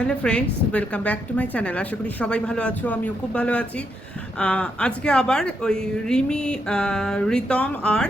Hello friends welcome back to my channel আশা করি সবাই ভালো আছো, আমিও খুব ভালো আছি। আজকে আবার ওই রিমি রিতম আর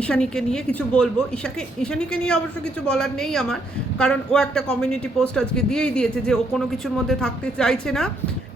ঈশানীকে নিয়ে কিছু বলব। ঈশাকে, ঈশানীকে নিয়ে অবশ্য কিছু বলার নেই আমার, কারণ ও একটা কমিউনিটি পোস্ট আজকে দিয়েই দিয়েছে যে ও কোনো কিছুর মধ্যে থাকতে চাইছে না,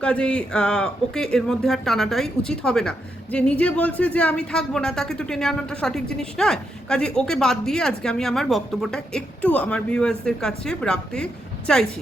কাজেই ওকে এর মধ্যে আর টানাটাই উচিত হবে না। যে নিজে বলছে যে আমি থাকব না, তাকে তো টেনে আনাটা সঠিক জিনিস নয়। কাজে ওকে বাদ দিয়ে আজকে আমি আমার বক্তব্যটা একটু আমার ভিউয়ার্সদের কাছে রাখতে চাইছি।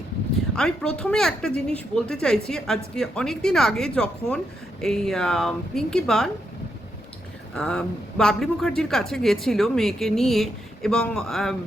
আমি প্রথমে একটা জিনিস বলতে চাইছি আজকে অনেক দিন আগে যখন এই পিঙ্কি আহ, বাবলি মুখার্জির কাছে গেছিল মেয়েকে নিয়ে এবং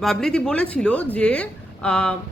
বাবলিদি বলেছিল যে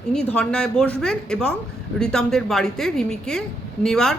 ইনি ধর্নায় বসবেন এবং রিতমদের বাড়িতে রিমিকে নেওয়ার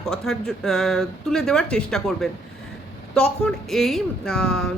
আহ, তুলে দেওয়ার চেষ্টা করবেন। তখন এই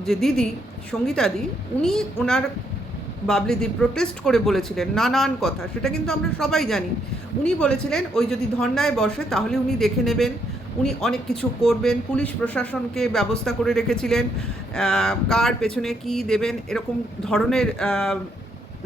যে দিদি সঙ্গীতাদি উনি ওনার বাবলিদি প্রোটেস্ট করে বলেছিলেন নানান কথা, সেটা কিন্তু আমরা সবাই জানি। উনি বলেছিলেন, ওই যদি ধর্নায় বসে তাহলে উনি দেখে নেবেন, উনি অনেক কিছু করবেন, পুলিশ প্রশাসনকে ব্যবস্থা করে রেখেছিলেন কার পেছনে কি দেবেন, এরকম ধরনের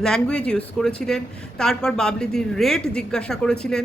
ল্যাঙ্গুয়েজ ইউজ করেছিলেন, তারপর বাবলিদির রেট জিজ্ঞাসা করেছিলেন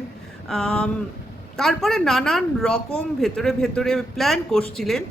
তারপরে নানান রকম ভেতরে ভেতরে প্ল্যান করছিলেন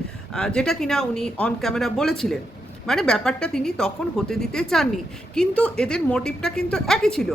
যেটা কিনা উনি অন ক্যামেরা বলেছিলেন। মানে ব্যাপারটা তিনি তখন হতে দিতে চাননি। কিন্তু এদের মোটিভটা কিন্তু একই ছিল।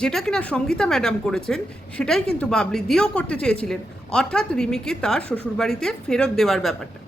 যেটা কিনা সঙ্গীতা ম্যাডাম করেছেন, সেটাই কিন্তু বাবলি দিয়েও করতে চেয়েছিলেন। অর্থাৎ রিমিকে তার শ্বশুরবাড়িতে ফেরত দেওয়ার ব্যাপারটা।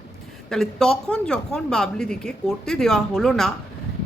তাহলে তখন যখন বাবলিদিকে করতে দেওয়া হলো না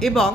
এবং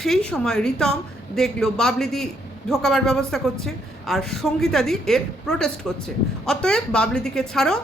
সেই সময় রিতম দেখল বাবলিদি ঢোকাবার ব্যবস্থা করছে আর সঙ্গীতাদি এর প্রোটেস্ট করছে। অতএব বাবলিদিকে ছাড়ো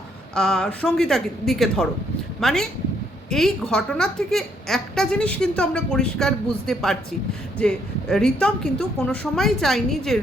সঙ্গীতা দিকে ধরো। মানে এই ঘটনার থেকে একটা জিনিস কিন্তু আমরা পরিষ্কার বুঝতে পারছি, যে রিতম কিন্তু কোনো সময়ই চায়নি যে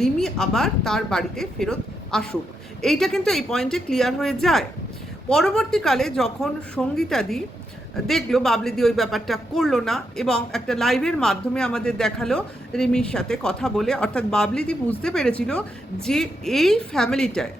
রিমি আবার তার বাড়িতে ফেরত আসুক। এইটা কিন্তু এই পয়েন্টে ক্লিয়ার হয়ে যায়। পরবর্তীকালে যখন সঙ্গীতাদি দেখল বাবলিদি ওই ব্যাপারটা করল না এবং একটা লাইভের মাধ্যমে আমাদের দেখাল রিমির সাথে কথা বলে, অর্থাৎ বাবলিদি বুঝতে পেরেছিল যে এই ফ্যামিলিটায়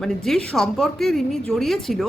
মানে যে সম্পর্কে রিমি জড়িয়েছিল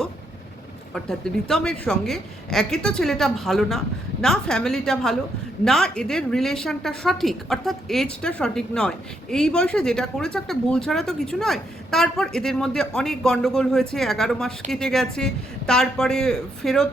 অর্থাৎ রিতমের সঙ্গে, একে তো ছেলেটা ভালো না না ফ্যামিলিটা ভালো, না এদের রিলেশনটা সঠিক, অর্থাৎ এজটা সঠিক নয়। এই বয়সে যেটা করেছে একটা ভুল ছাড়া তো কিছু নয়। তারপর এদের মধ্যে অনেক গণ্ডগোল হয়েছে, এগারো মাস কেটে গেছে, তারপরে ফেরত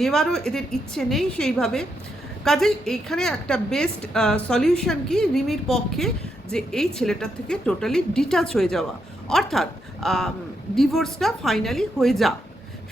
নেওয়ারও এদের ইচ্ছে নেই সেইভাবে। কাজেই এইখানে একটা বেস্ট সলিউশন কি রিমির পক্ষে, যে এই ছেলেটার থেকে টোটালি ডিটাচ হয়ে যাওয়া। অর্থাৎ ডিভোর্সটা ফাইনালি হয়ে যাক।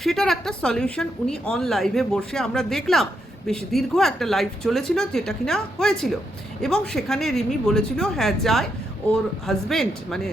সেটার একটা সলিউশন উনি অন লাইভে বসে আমরা দেখলাম। বেশ দীর্ঘ একটা লাইভ চলেছিল যেটা কিনা হয়েছিল। এবং সেখানে রিমি বলেছিল হ্যাঁ যায়। ওর হাজবেন্ড মানে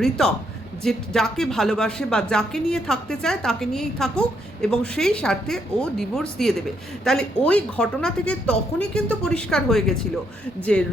ঋতম যে যাকে ভালোবাসে বা যাকে নিয়ে থাকতে চায় তাকে নিয়েই থাকুক এবং সেই স্বার্থে ও ডিভোর্স দিয়ে দেবে। তাহলে ওই ঘটনা থেকে তখনই কিন্তু পরিষ্কার হয়ে গেছিল যে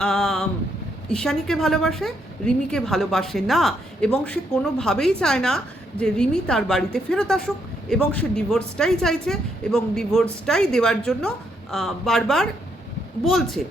আম, ঈশানীকে ভালোবাসে, রিমিকে ভালোবাসে না। এবং সে কোনোভাবেই চায় না যে রিমি তার বাড়িতে ফেরত আসুক এবং সে ডিভোর্সটাই চাইছে এবং ডিভোর্সটাই দেওয়ার জন্য বারবার বলছে।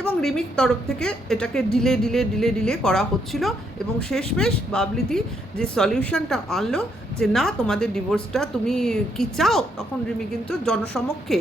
এবং রিমির তরফ থেকে এটাকে ডিলে ডিলে ডিলে ডিলে করা হচ্ছিল এবং শেষমেশ বাবলিদি যে সলিউশনটা আনলো যে, না, তোমাদের ডিভোর্সটা তুমি কি চাও? তখন রিমি কিন্তু জনসমক্ষে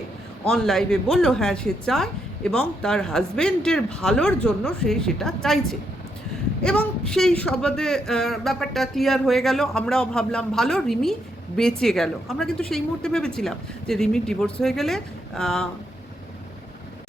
অন লাইভে বলল হ্যাঁ সে চায়। এবং তার হাজবেন্ডের ভালোর জন্য সে সেটা চাইছে। এবং সেই সবাদে ব্যাপারটা ক্লিয়ার হয়ে গেল। আমরাও ভাবলাম, ভালো, রিমি বেঁচে গেল। আমরা কিন্তু সেই মুহূর্তে ভেবেছিলাম যে রিমির ডিভোর্স হয়ে গেলে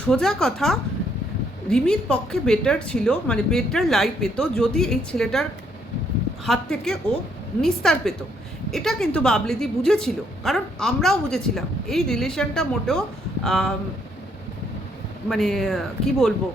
সোজা কথা, রিমির পক্ষে বেটার ছিল মানে বেটার লাইফ পেত, যদি এই ছেলেটার হাত থেকে ও নিস্তার পেত। এটা কিন্তু বাবলিদি বুঝেছিল। কারণ আমরাও বুঝেছিলাম, এই রিলেশনটা মোটেও মানে কি বলব?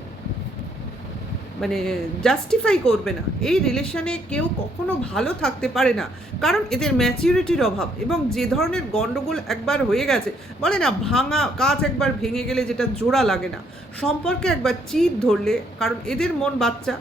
মানে জাস্টিফাই করবে না। এই রিলেশনে কেউ কখনো ভালো থাকতে পারে না। কারণ এদের ম্যাচিউরিটির অভাব এবং যে ধরনের গণ্ডগোল একবার হয়ে গেছে, বলে না, ভাঙা কাজ একবার ভেঙে গেলে যেটা জোড়া লাগে না। সম্পর্কে একবার চিৎ ধরলে, কারণ এদের মন বাচ্চা।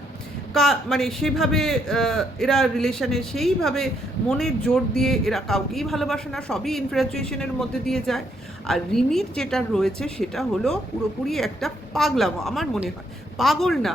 মানে সেভাবে এরা রিলেশানে সেইভাবে মনের জোর দিয়ে এরা কাউকেই ভালোবাসে না, সবই ইনফ্র্যাচুয়েশনের মধ্যে দিয়ে যায়। আর রিমির যেটা রয়েছে সেটা হলো পুরোপুরি একটা পাগলামো, আমার মনে হয়। পাগল না।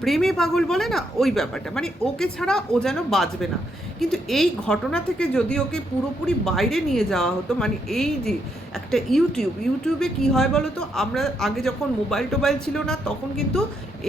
প্রেমে পাগল বলে না, ওই ব্যাপারটা। মানে ওকে ছাড়া ও যেন বাঁচবে না। কিন্তু এই ঘটনা থেকে যদি ওকে পুরোপুরি বাইরে নিয়ে যাওয়া হতো মানে এই যে একটা ইউটিউব, ইউটিউবে কি হয় বলো তো, আমরা আগে যখন মোবাইল টোবাইল ছিল না, তখন কিন্তু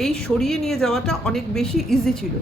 এই সরিয়ে নিয়ে যাওয়াটা অনেক বেশি ইজি ছিল।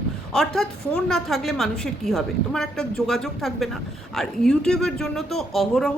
অর্থাৎ ফোন না থাকলে মানুষের কি হবে? তোমার একটা যোগাযোগ থাকবে না। আর ইউটিউবের জন্য তো অহরহ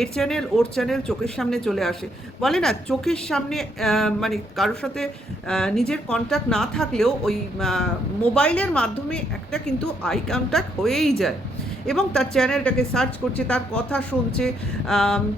এর চ্যানেল ওর চ্যানেল চোখের সামনে চলে আসে। বলে না, চোখের সামনে মানে কারোর সাথে নিজের কন্ট্যাক্ট না থাকলেও ওই মোবাইলের মাধ্যমে একটা কিন্তু আই কন্ট্যাক্ট হয়েই যায়। এবং তার চ্যানেলটাকে সার্চ করছে, তার কথা শুনছে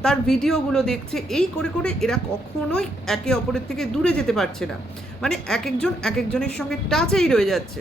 তার ভিডিওগুলো দেখছে, এই করে করে এরা কখনোই একে অপরের থেকে দূরে যেতে পারছে না। মানে এক একজন, এক একজনের সঙ্গে টাচেই রয়ে যাচ্ছে।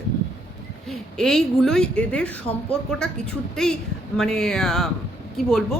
এইগুলোই এদের সম্পর্কটা কিছুতেই মানে কি বলব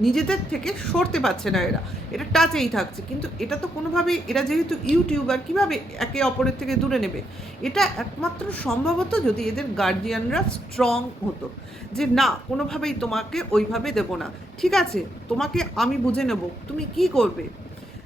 নিজেদের থেকে সরতে পারছে না এরা। এটা টাচেই থাকছে। কিন্তু এটা তো কোনোভাবেই, এরা যেহেতু ইউটিউবার, কীভাবে একে অপরের থেকে দূরে নেবে? এটা একমাত্র সম্ভবত যদি এদের গার্জিয়ানরা স্ট্রং হতো। যে না, কোনোভাবেই তোমাকে ওইভাবে দেব না। ঠিক আছে, তোমাকে আমি বুঝে নেব, তুমি কি করবে?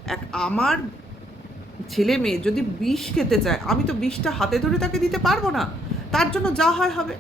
এক, আমার ছেলে মেয়ে যদি বিষ খেতে চায়, আমি তো বিষটা হাতে ধরে তাকে দিতে পারব না। তার জন্য যা হয় হবে।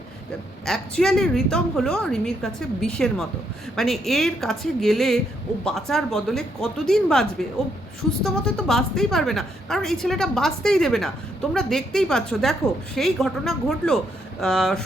অ্যাকচুয়ালি রিতম হলো রিমির কাছে বিষের মতো। মানে এর কাছে গেলে ও বাঁচার বদলে কতদিন বাঁচবে? ও সুস্থ মতো তো বাঁচতেই পারবে না। কারণ এই ছেলেটা বাঁচতেই দেবে না। তোমরা দেখতেই পাচ্ছ, দেখো, সেই ঘটনা ঘটলো।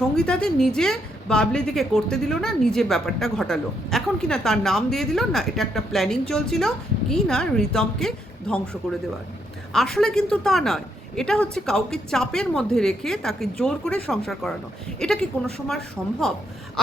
সঙ্গীতাদি নিজে বাবলিদিকে করতে দিল না, নিজে ব্যাপারটা ঘটালো। এখন কি না তার নাম দিয়ে দিল? না, এটা একটা প্ল্যানিং চলছিল। কি না রিতমকে ধ্বংস করে দেওয়ার। আসলে কিন্তু তা নয়। এটা হচ্ছে কাউকে চাপের মধ্যে রেখে তাকে জোর করে সংসার করানো। এটা কি কোনো সময় সম্ভব?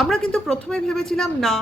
আমরা কিন্তু প্রথমে ভেবেছিলাম, না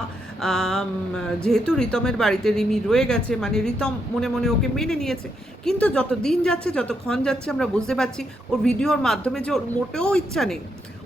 যেহেতু রিতমের বাড়িতে রিমি রয়ে গেছে মানে রিতম মনে মনে ওকে মেনে নিয়েছে, কিন্তু যত দিন যাচ্ছে, যতক্ষণ যাচ্ছে আমরা বুঝতে পারছি, ওর ভিডিওর মাধ্যমে যে ওর মোটেও ইচ্ছা নেই।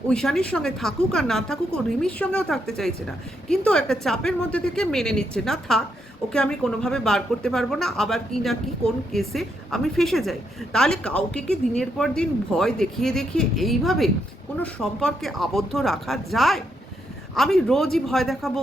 ঐশানির সঙ্গে থাকুক আর না থাকুক, ও রিমির সঙ্গেও থাকতে চাইছে না। কিন্তু একটা চাপের মধ্যে থেকে মেনে নিচ্ছে। না থাক, ওকে আমি কোনোভাবে বার করতে পারব না। আবার কি না কি, কোন কেসে আমি ফেসে যাই। তাহলে কাউকে কি দিনের পর দিন ভয় দেখিয়ে দেখিয়ে এইভাবে কোনো সম্পর্কে আবদ্ধ রাখা যায়? আমি রোজই ভয় দেখাবো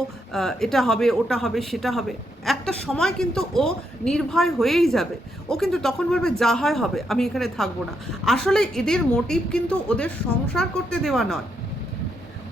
এটা হবে, ওটা হবে, সেটা হবে। একটা সময় কিন্তু ও নির্ভয় হয়েই যাবে। ও কিন্তু তখন বলবে, যা হয় হবে, আমি এখানে থাকব না। আসলে এদের মোটিভ কিন্তু ওদের সংসার করতে দেওয়া নয়।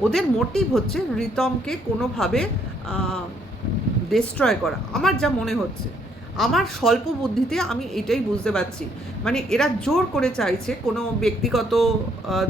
ওদের মোটিভ হচ্ছে রিতমকে কোনোভাবে ডিস্ট্রয় করা। আমার যা মনে হচ্ছে। আমার স্বল্প বুদ্ধিতে আমি এটাই বুঝতে পারছি। মানে এরা জোর করে চাইছে কোনো ব্যক্তিগত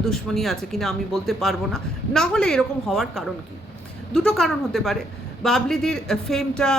দুশ্মনী আছে কিনা আমি বলতে পারব না। না হলে এরকম হওয়ার কারণ কি? দুটো কারণ হতে পারে। বাবলিদির ফেমটা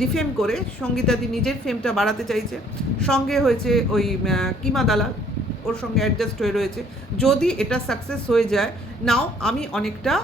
ডিফেম করে সঙ্গীতাদি নিজের ফেমটা বাড়াতে চাইছে। সঙ্গে হয়েছে ওই কিমা দালাল। ওর সঙ্গে অ্যাডজাস্ট হয়ে রয়েছে। যদি এটা সাকসেস হয়ে যায়, নাও আমি অনেকটা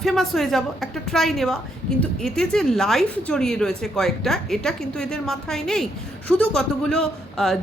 ফেমাস হয়ে যাব, একটা ট্রাই নেওয়া। কিন্তু এতে যে লাইফ জড়িয়ে রয়েছে কয়েকটা, এটা কিন্তু এদের মাথায় নেই। শুধু কতগুলো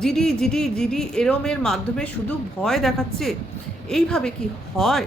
জিডি জিডি জিডি এরমের মাধ্যমে শুধু ভয় দেখাচ্ছে। এইভাবে কি হয়?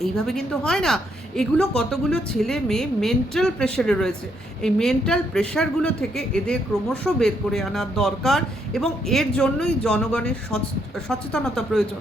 এইভাবে কিন্তু হয় না। এগুলো কতগুলো ছেলে, মেয়ে মেন্টাল প্রেশারে রয়েছে। এই মেন্টাল প্রেশারগুলো থেকে এদের ক্রমশ বের করে আনার দরকার এবং এর জন্যই জনগণের সচ- সচেতনতা প্রয়োজন।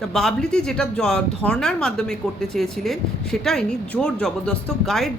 তা বাবলিদি যেটা ধর্নার মাধ্যমে করতে চেয়েছিলেন, সেটা ইনি জোর জবরদস্ত গায়ের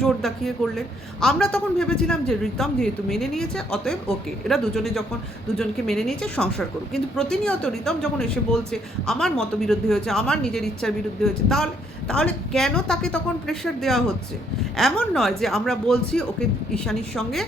জোর দেখিয়ে করলেন। আমরা তখন ভেবেছিলাম যে রিতম যেহেতু মেনে নিয়েছে, অতএব ওকে, এরা দুজনে যখন, দুজনকে মেনে নিয়েছে, সংসার করুক। কিন্তু প্রতিনিয়ত রিতম যখন এসে বলছে, আমার মতবিরুদ্ধে হয়েছে, আমার নিজের ইচ্ছার বিরুদ্ধে হয়েছে, তাহলে তাহলে কেন তাকে তখন প্রেশার দেওয়া হচ্ছে? এমন নয় যে আমরা বলছি ওকে ঈশানীর সঙ্গে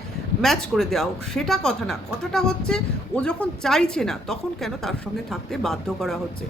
ম্যাচ করে দেওয়া হোক, সেটা কথা না। কথাটা হচ্ছে, ও যখন চাইছে না, তখন কেন তার সঙ্গে থাকতে বাধ্য করা হচ্ছে?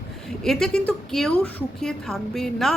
এতে কিন্তু কেউ সুখে থাকবে না,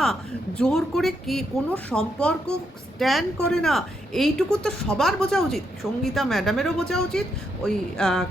জোর করে কি কোনো সম্পর্ক স্ট্যান্ড করে না। এইটুকু তো সবার বোঝা উচিত। সঙ্গীতা ম্যাডামেরও বোঝা উচিত, ওই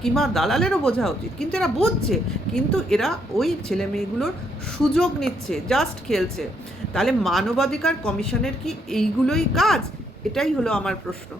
কিংবা দালালেরও বোঝা উচিত। কিন্তু এরা বুঝছে, কিন্তু এরা ওই ছেলে মেয়েগুলোর সুযোগ নিচ্ছে জাস্ট খেলছে। তাহলে মানবাধিকার কমিশনের কি এইগুলোই কাজ? এটাই হলো আমার প্রশ্ন।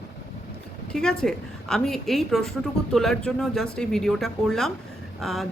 ঠিক আছে? আমি এই প্রশ্নটুকু তোলার জন্য জাস্ট এই ভিডিওটা করলাম।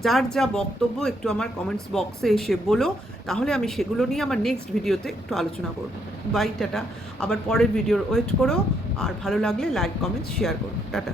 যার যা বক্তব্য একটু আমার কমেন্টস বক্সে এসে বলো। তাহলে আমি সেগুলো নিয়ে আমার নেক্সট ভিডিওতে একটু আলোচনা করব। Bye tata. আবার পরের ভিডিওর ওয়েট করো। আর ভালো লাগলে লাইক কমেন্ট শেয়ার করো। টাটা।